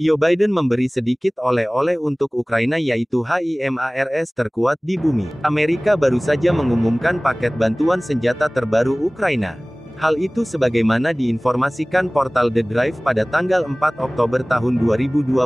Joe Biden memberi sedikit oleh-oleh untuk Ukraina yaitu HIMARS terkuat di bumi. Amerika baru saja mengumumkan paket bantuan senjata terbaru Ukraina. Hal itu sebagaimana diinformasikan portal The Drive pada tanggal 4 Oktober tahun 2022.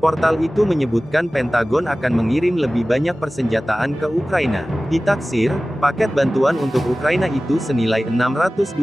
Portal itu menyebutkan Pentagon akan mengirim lebih banyak persenjataan ke Ukraina. Ditaksir, paket bantuan untuk Ukraina itu senilai 625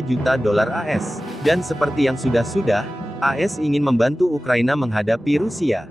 juta dolar AS. Dan seperti yang sudah-sudah, AS ingin membantu Ukraina menghadapi Rusia.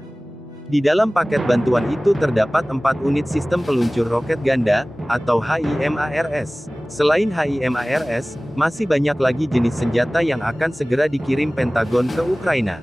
Di dalam paket bantuan itu terdapat empat unit sistem peluncur roket ganda, atau HIMARS. Selain HIMARS, masih banyak lagi jenis senjata yang akan segera dikirim Pentagon ke Ukraina.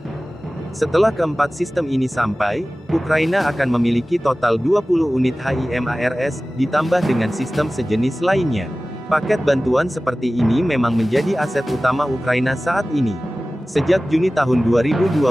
Setelah keempat sistem ini sampai, Ukraina akan memiliki total 20 unit HIMARS, ditambah dengan sistem sejenis lainnya. Paket bantuan seperti ini memang menjadi aset utama Ukraina saat ini. Sejak Juni tahun 2022,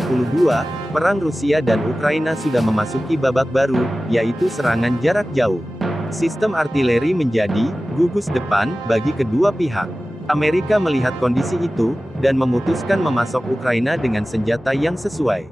perang Rusia dan Ukraina sudah memasuki babak baru, yaitu serangan jarak jauh. Sistem artileri menjadi gugus depan bagi kedua pihak. Amerika melihat kondisi itu dan memutuskan memasok Ukraina dengan senjata yang sesuai.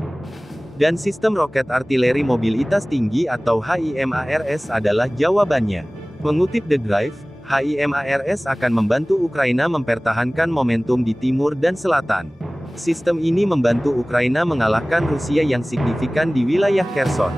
Dan sistem roket artileri mobilitas tinggi atau HIMARS adalah jawabannya. Mengutip The Drive, HIMARS akan membantu Ukraina mempertahankan momentum di timur dan selatan. Sistem ini membantu Ukraina mengalahkan Rusia yang signifikan di wilayah Kherson.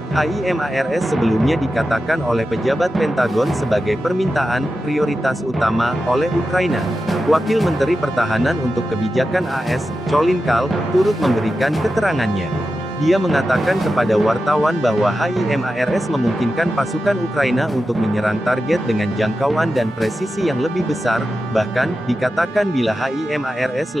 HIMARS sebelumnya dikatakan oleh pejabat Pentagon sebagai permintaan prioritas utama oleh Ukraina. Wakil Menteri Pertahanan untuk Kebijakan AS, Colin Kal, turut memberikan keterangannya. Dia mengatakan kepada wartawan bahwa HIMARS memungkinkan pasukan Ukraina untuk menyerang target dengan jangkauan dan presisi yang lebih besar, bahkan, dikatakan bila HIMARS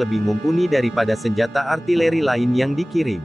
lebih mumpuni daripada senjata artileri lain yang dikirim.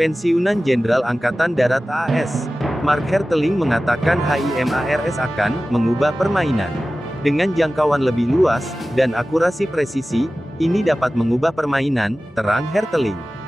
Pensiunan Jenderal Angkatan Darat AS, Mark Herteling mengatakan HIMARS akan mengubah permainan. Dengan jangkauan lebih luas, dan akurasi presisi, ini dapat mengubah permainan, terang Herteling.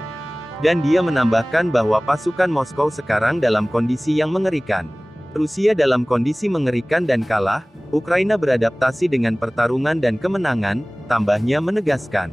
Dan dia menambahkan bahwa pasukan Moskow sekarang dalam kondisi yang mengerikan. Rusia dalam kondisi mengerikan dan kalah, Ukraina beradaptasi dengan pertarungan dan kemenangan, tambahnya menegaskan.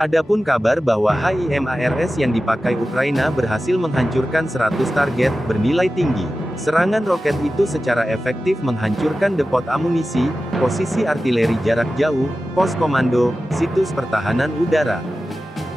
Adapun kabar bahwa HIMARS yang dipakai Ukraina berhasil menghancurkan 100 target bernilai tinggi. Serangan roket itu secara efektif menghancurkan depot amunisi, posisi artileri jarak jauh, pos komando, situs pertahanan udara,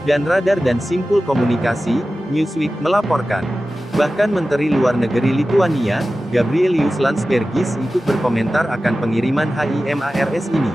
dan radar dan simpul komunikasi, Newsweek melaporkan. Bahkan Menteri Luar Negeri Lituania, Gabrielius Landsbergis ikut berkomentar akan pengiriman HIMARS ini.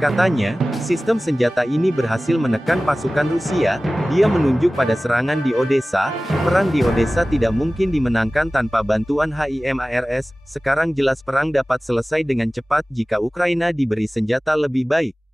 Katanya, sistem senjata ini berhasil menekan pasukan Rusia, dia menunjuk pada serangan di Odessa, perang di Odessa tidak mungkin dimenangkan tanpa bantuan HIMARS, sekarang jelas perang dapat selesai dengan cepat jika Ukraina diberi senjata lebih baik.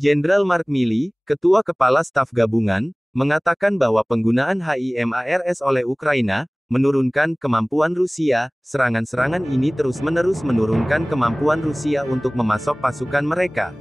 Jenderal Mark Milley, Ketua Kepala Staf Gabungan, mengatakan bahwa penggunaan HIMARS oleh Ukraina, menurunkan kemampuan Rusia, serangan-serangan ini terus-menerus menurunkan kemampuan Rusia untuk memasok pasukan mereka.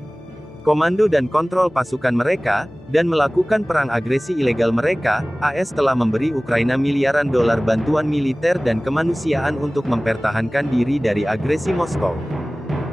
Komando dan kontrol pasukan mereka, dan melakukan perang agresi ilegal mereka, AS telah memberi Ukraina miliaran dolar bantuan militer dan kemanusiaan untuk mempertahankan diri dari agresi Moskow.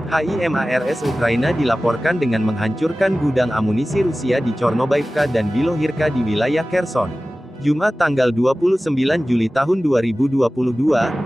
HIMARS Ukraina dilaporkan dengan menghancurkan gudang amunisi Rusia di Chornobaivka dan Bilohirka di wilayah Kherson. Jumat tanggal 29 Juli tahun 2022,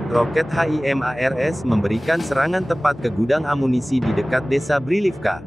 roket HIMARS memberikan serangan tepat ke gudang amunisi di dekat desa Brilivka.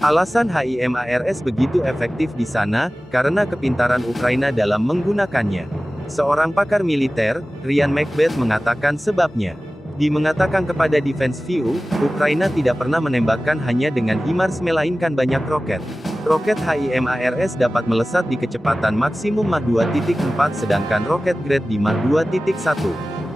Alasan HIMARS begitu efektif di sana, karena kepintaran Ukraina dalam menggunakannya. Seorang pakar militer, Ryan Macbeth mengatakan sebabnya. Di mengatakan kepada Defense View, Ukraina tidak pernah menembakkan hanya dengan HIMARS melainkan banyak roket. Roket HIMARS dapat melesat di kecepatan maksimum Mach 2.4 sedangkan roket Grad di Mach 2.1.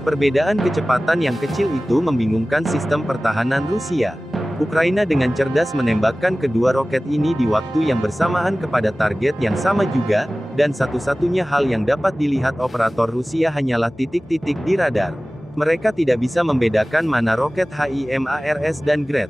Perbedaan kecepatan yang kecil itu membingungkan sistem pertahanan Rusia. Ukraina dengan cerdas menembakkan kedua roket ini di waktu yang bersamaan kepada target yang sama juga, dan satu-satunya hal yang dapat dilihat operator Rusia hanyalah titik-titik di radar. Mereka tidak bisa membedakan mana roket HIMARS dan GRED.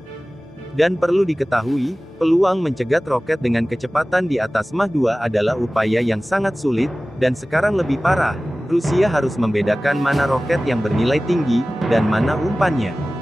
Dan perlu diketahui, peluang mencegat roket dengan kecepatan di atas Mach 2 adalah upaya yang sangat sulit, dan sekarang lebih parah, Rusia harus membedakan mana roket yang bernilai tinggi, dan mana umpannya.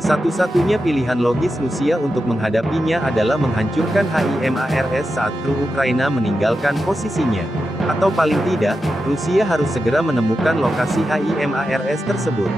Satu-satunya pilihan logis Rusia untuk menghadapinya adalah menghancurkan HIMARS saat kru Ukraina meninggalkan posisinya. Atau paling tidak, Rusia harus segera menemukan lokasi HIMARS tersebut.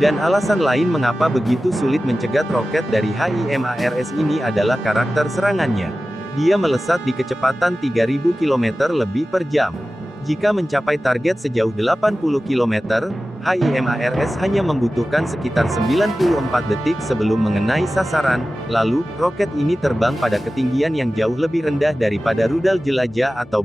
Dan alasan lain mengapa begitu sulit mencegat roket dari HIMARS ini adalah karakter serangannya. Dia melesat di kecepatan 3000 km lebih per jam. Jika mencapai target sejauh 80 km, HIMARS hanya membutuhkan sekitar 94 detik sebelum mengenai sasaran, lalu, roket ini terbang pada ketinggian yang jauh lebih rendah daripada rudal jelajah atau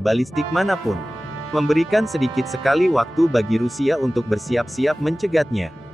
balistik mana pun. Memberikan sedikit sekali waktu bagi Rusia untuk bersiap-siap mencegatnya.